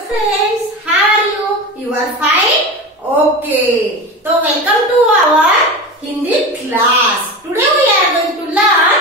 friends, how are you? You are fine? Okay. So welcome to our Hindi class. Today we are going to learn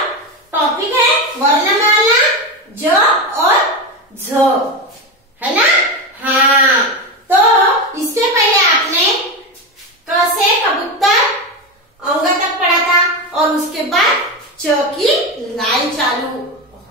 topic है वर्णमाला ज और झ है ना हाँ तो इससे पहले आपने क से कबूतर अंग तक पढ़ा था और उसके बाद च की लाइन चालू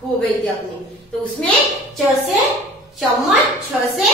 हो गई थी अपनी तो उसमें च से चम्मच छ से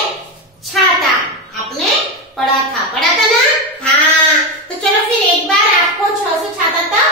छाता। आपने पढ़ा था। पढ़ा था ना? हाँ। तो चलो फिर एक बार आपको छ से छाता तक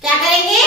क्या करेंगे?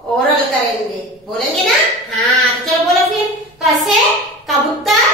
ओरल करेंगे। बोलेंगे ना? हाँ। तो चलो बोलो फिर। कसे कबूतर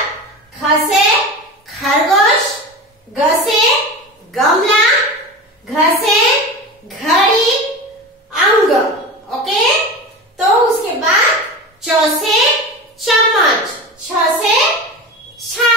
ख से खरगोश ग से गमला घ से घड़ी अंग ओके तो उसके बाद च से चम्मच छ से छा,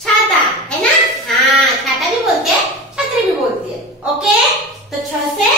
छाता है ना हाँ छाता भी बोलते हैं छतरी भी बोलती है ओके तो छ से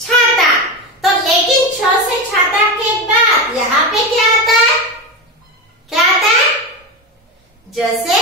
छाता। तो लेकिन छ से छाता के बाद यहाँ पे क्या आता है? क्या आता है? जैसे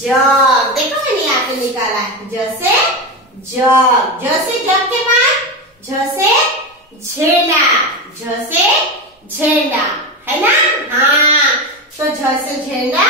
जग। देखो मैंने यहाँ पे निकाला है। जैसे जग। जैसे जग के बाद जैसे झेंडा जैसे झेंडा है ना? हाँ। तो झ से झेंडा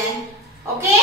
लाइन ओके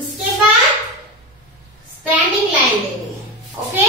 उसके बाद स्टैंडिंग लाइन देनी है ओके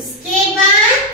उसके बाद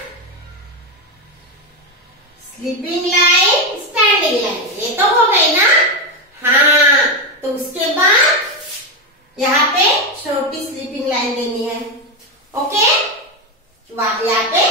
स्लीपिंग लाइन स्टैंडिंग लाइन ये तो हो गई ना? हाँ तो उसके बाद यहाँ पे छोटी स्लीपिंग लाइन देनी है ओके यहाँ पे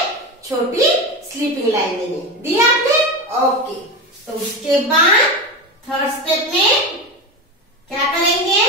छोटी स्लीपिंग लाइन देनी है। दी आपने? ओके तो उसके बाद थर्ड स्टेप में क्या करेंगे?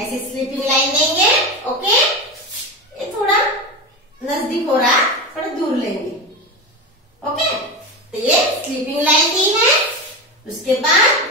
ऐसे स्लीपिंग लाइन देंगे ओके ये थोड़ा नज़दीक हो रहा थोड़ा दूर लेंगे ओके तो ये स्लीपिंग लाइन दी है, उसके बाद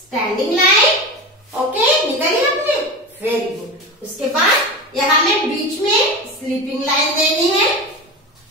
स्टैंडिंग लाइन ओके निकाली आपने वेरी गुड उसके बाद यहाँ में बीच में स्लीपिंग लाइन देनी है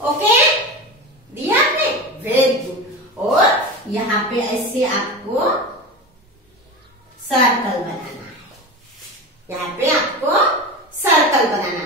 ओके दिया आपने वेरी गुड और यहाँ पे ऐसे आपको सर्कल बनाना है। यहाँ पे आपको सर्कल बनाना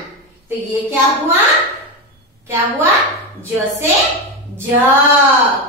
तो ये क्या हुआ? क्या हुआ? जो से ज।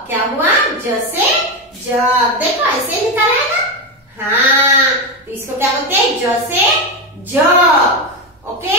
क्या हुआ? ज से जग देखो, ऐसे निकाला है ना हाँ तो इसको क्या बोलते हैं? ज से जग ओके?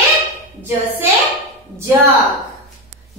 ज से ज।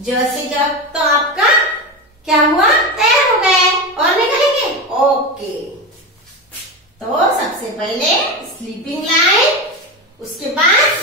से जग तो आपका क्या हुआ? तैयार हो गया और निकालेंगे ओके तो पहले स्लीपिंग लाइन उसके बाद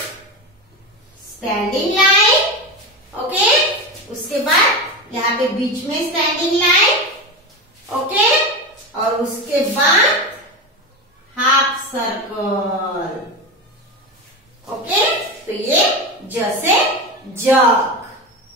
स्टैंडिंग लाइन ओके उसके बाद यहाँ पे बीच में स्टैंडिंग लाइन ओके और उसके बाद हाफ़ सर्कल ओके तो ये जैसे जग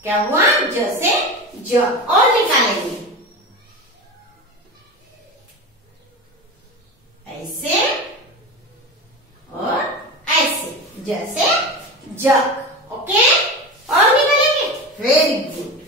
क्या हुआ? जैसे जग और निकालेंगे ऐसे और ऐसे जैसे जग, ओके? और निकालेंगे वेरी गुड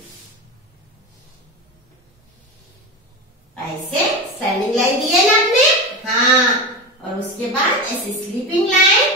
ऐसे स्टैंडिंग लाइन दी है ना आपने? हाँ और उसके बाद ऐसे स्लीपिंग लाइन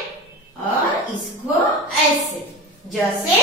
और इसको ऐसे, जैसे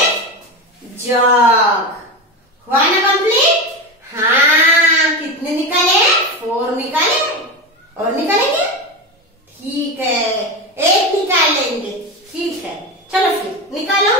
जग. हुआ ना कंप्लीट हाँ कितने निकाले? फोर निकाले? और निकालेंगे? ठीक है एक निकाल लेंगे ठीक है चलो फिर निकालो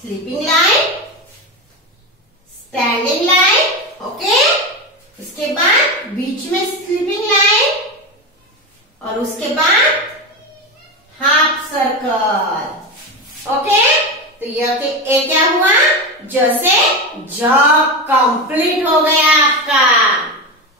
sleeping line standing line okay उसके बाद बीच में स्लीपिंग लाइन और उसके बाद हाफ़ सर्कल ओके तो ये ए क्या हुआ? जैसे जॉब कंप्लीट हो गया आपका।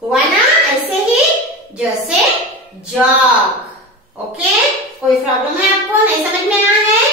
हुआ ना? ऐसे ही जैसे जॉब। ओके? कोई प्रॉब्लम है आपको? नहीं समझ में आया है?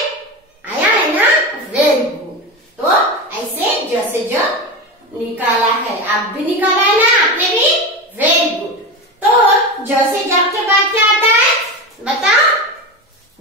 आया है ना? Very good. तो ऐसे जैसे जब निकाला है। आप भी निकाला है ना? आपने भी? Very good. तो जैसे जब के बाद क्या आता है? बताओ।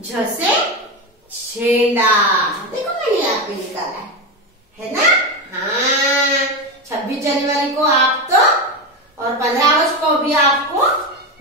जैसे छेड़ा मैंने निकाला है। है ना? हाँ। छब्बीस जनवरी को आप तो और पंद्रह अगस्त को भी आपको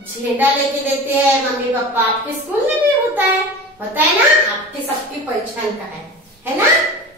झेंडा लेके देते हैं। मम्मी पापा आपके स्कूल में भी होता है। होता है ना? आपके सबकी पहचान का है। है ना?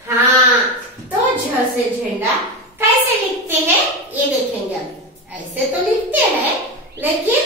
हाँ। तो झ से झेंडा कैसे लिखते हैं? ये देखेंगे अभी ऐसे तो लिखते हैं, लेकिन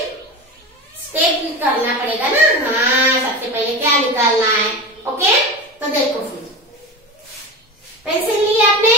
स्टेप करना पड़ेगा ना। हाँ सबसे पहले क्या निकालना है? ओके तो देखो फिर। पेंसिल ली आपने?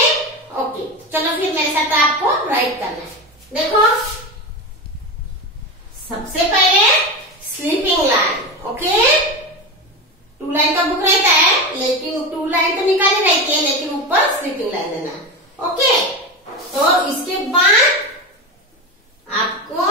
ओके, चलो फिर मेरे साथ आपको राइट करना है। देखो, सबसे पहले sleeping line okay? Two line का बुक रहता है, लेकिन टू लाइन तो निकाली रहती है लेकिन ऊपर स्लीपिंग लाइन देना ओके? तो इसके बाद आपको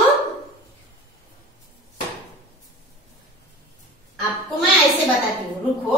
आपको मैं ऐसे बताती हूँ, रुको।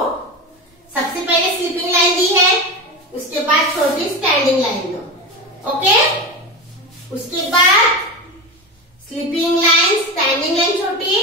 सबसे पहले स्लीपिंग लाइन दी है। उसके बाद छोटी स्टैंडिंग लाइन दो ओके उसके बाद स्लीपिंग लाइन स्टैंडिंग लाइन छोटी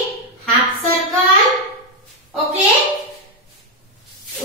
हाफ़ सर्कल ओके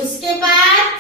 उसके बाद,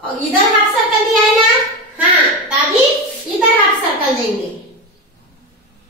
और इधर हाफ़ सर्कल दिया है ना? हाँ तभी इधर हाफ़ सर्कल देंगे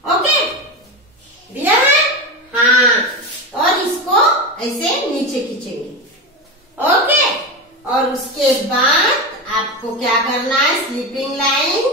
ओके दिया है हाँ और इसको ऐसे नीचे खींचेंगे ओके और उसके बाद आपको क्या करना है स्लीपिंग लाइन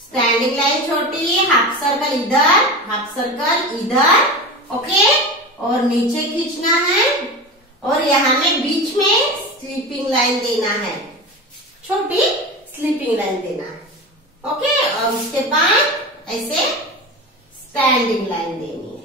स्टैंडिंग लाइन छोटी हाफ़ सर्कल इधर हाफ़ सर्कल इधर ओके और नीचे खींचना है। और यहाँ में बीच में स्लीपिंग लाइन देना है। छोटी स्लीपिंग लाइन देना है। ओके और उसके बाद ऐसे स्टैंडिंग लाइन देनी है।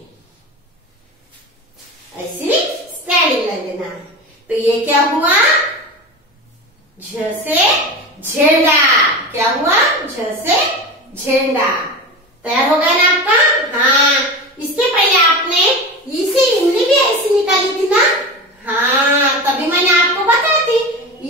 ऐसी स्टैंडिंग लाइन देना है। तो ये क्या हुआ? झसे झेंडा। क्या हुआ? झसे झेंडा। तैयार हो गया ना आपका? हाँ। इसके पहले आपने इसे इमली भी ऐसी निकाली थी ना? हाँ तभी मैंने आपको बताई थी।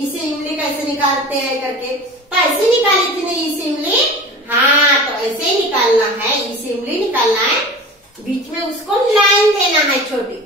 इसे इमली कैसे निकालते हैं करके। तो ऐसे निकाली थी ना इसे इमली? हाँ तो ऐसे ही निकालना है। इसे इमली निकालना है। बीच में उसको लाइन देना है छोटी।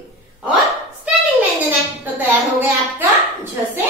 और स्टैंडिंग लाइन देना है। तो तैयार हो गया आपका। झसे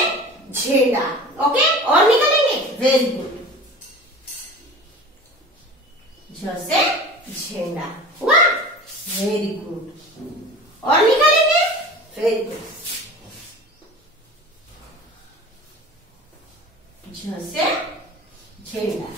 झेंडा। ओके? और निकालेंगे? वेरी गुड झसे झेंडा हुआ वेरी गुड और निकालेंगे? वेरी गुड झसे झेंडा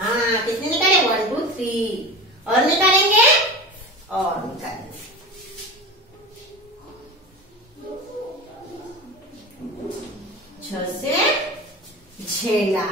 हाँ कितने निकाले? वन टू थ्री और निकालेंगे? और निकालेंगे. छ से छेड़ा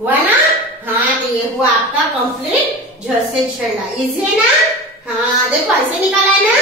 हुआ ना ये हुआ आपका कंप्लीट झ से छेड़ा इजी है ना? हाँ देखो, ऐसे निकाला है ना?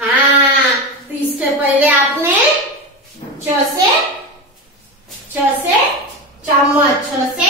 हाँ तो इसके पहले आपने च से च से चम्मच छ से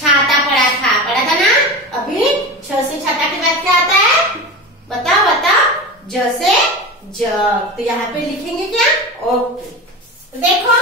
छाता पड़ा था। पड़ा था ना? अभी छ से छाता के बाद बाद क्या आता है? बताओ बताओ। ज से जग तो यहाँ पे लिखेंगे क्या? ओके। तो देखो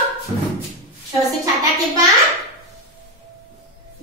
छ से छाता के बाद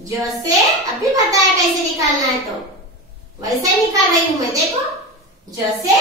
ज से अभी है कैसे निकालना है तो। वैसे ही निकाल रही हूँ मैं, देखो। ज से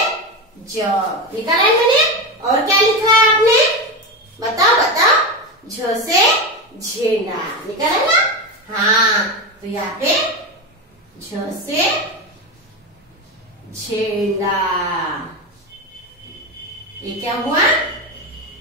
ज, निकाला है मैंने, और क्या लिखा है आपने? बताओ बताओ। झ से झेंडा, निकाला ना? हाँ तो यहाँ पे झ से झेंडा। ये क्या हुआ?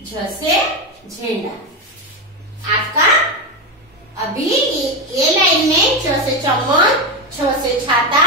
झ से झेंडा। आपका अभी ये, लाइन में छ से चम्मच छ से छाता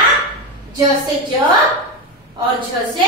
ज से जग और झ से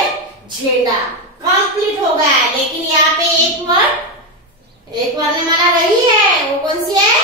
झेड़ा। कंप्लीट हो गया लेकिन यहाँ पे एक वर्ड एक वर्णमाला रही है। वो कौन सी है?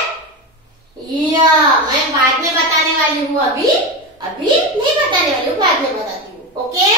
या मैं बाद में बताने वाली हूँ अभी। अभी नहीं बताने वाली हूँ बाद में बताती हूँ। ओके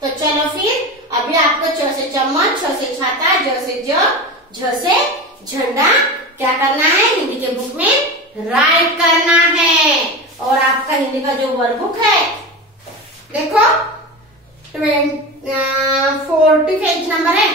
तो चलो फिर अभी आपको छ से चम्मच छ से छाता ज से जग झ से झंडा क्या करना है? हिंदी के बुक में राइट करना है। और आपका हिंदी का जो वर्ड बुक है, देखो फोर्टी पेज नंबर है।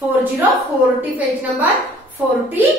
Four zero forty page number forty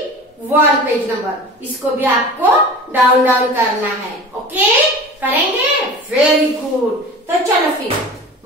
one page number इसको भी आपको डाउन डाउन करना है। ओके करेंगे? वेरी गुड तो चलो फिर।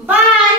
बाय